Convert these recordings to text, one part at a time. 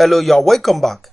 Hello, you are welcome back.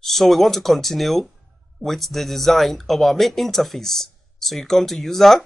So we want to continue with the design of our main interface. So you come to user,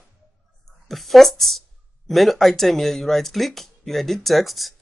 the first menu item here, you right click, you edit text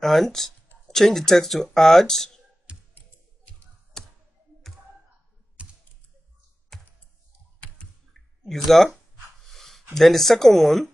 and change the text to add user. Then the second one,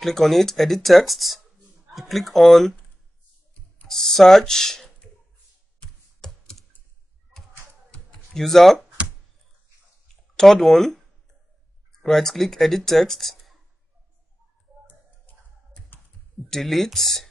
click on it, edit text, you click on search user. Third one. Right click edit text. Delete.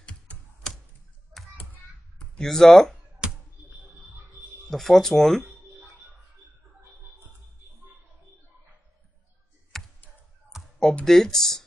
User. The fourth one. Update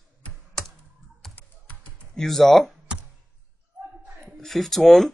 user. Fifth one.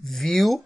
View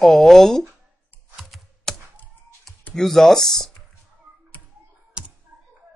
all users.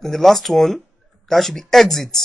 And the last one that should be exit.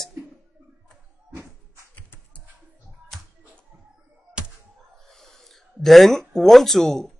Then we want to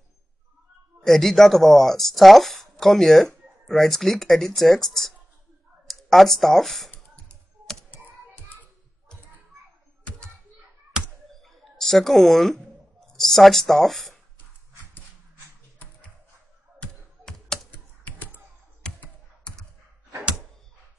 edit that of our staff. Come here right click edit text add staff. Second one search staff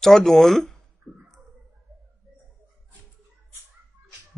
third one.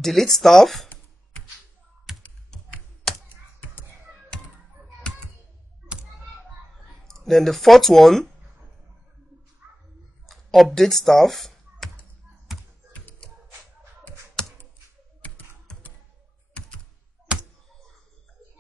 Delete stuff. Then the fourth one. Update stuff.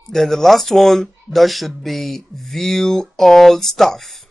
Then the last one that should be view all staff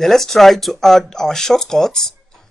then let's try to add our shortcut.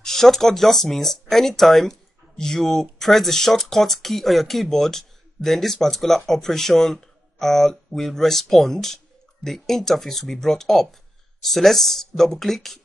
Shortcut just means anytime you press the shortcut key on your keyboard then this particular operation uh, will respond. The interface will be brought up. So let's double click.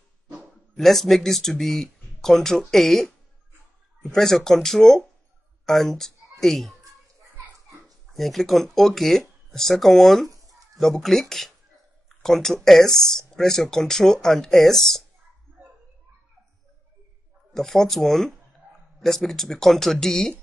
Let's make this to be control a. You press your control and a. Then click on ok. The second one double click control s press your control and s. The fourth one let's make it to be control d.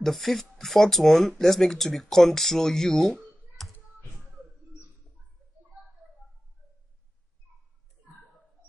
The fifth fourth one let's make it to be control u.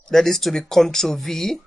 That is to be control v.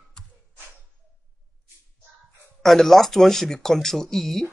And the last one should be control e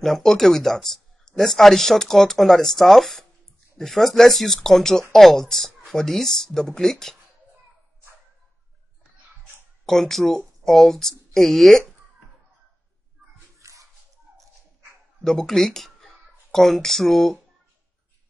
and i'm okay with that let's add a shortcut under the staff the first let's use control alt for this double click Control Alt A. Double click. Control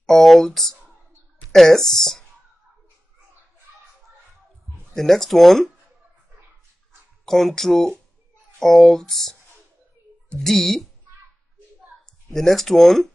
Alt S. The next one. Control Alt D. The next one.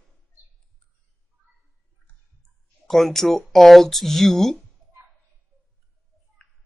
Control Alt U.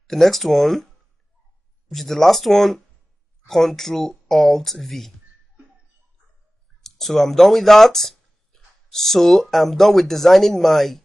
The next one which is the last one control alt v so i'm done with that so i'm done with designing my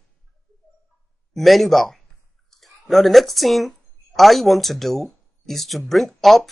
menu bar now the next thing i want to do is to bring up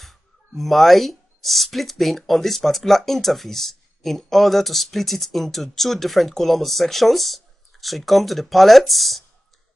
my split pane on this particular interface in order to split it into two different column sections. So you come to the palettes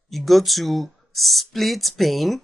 you go to split pane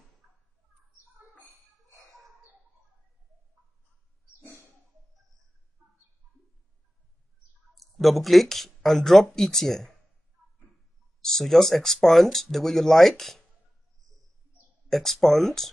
double click and drop it here. So just expand the way you like. Expand.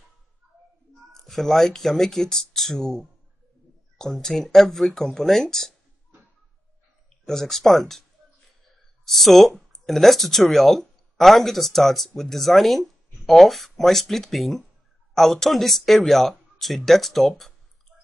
If you like you make it to contain every component just expand. So in the next tutorial I'm going to start with designing of my split pane I will turn this area to a desktop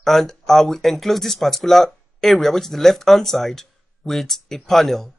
and I will enclose this particular area which is the left hand side with a panel.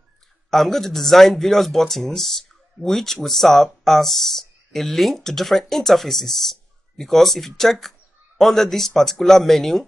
I'm going to design various buttons which will serve as a link to different interfaces. Because if you check under this particular menu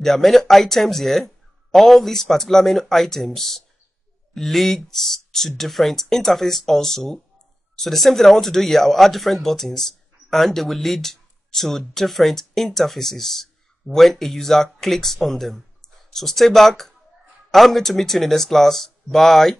there are many items here all these particular menu items leads to different interfaces also. So the same thing I want to do here I'll add different buttons and they will lead to different interfaces when a user clicks on them. So stay back. I'm going to meet you in the next class. Bye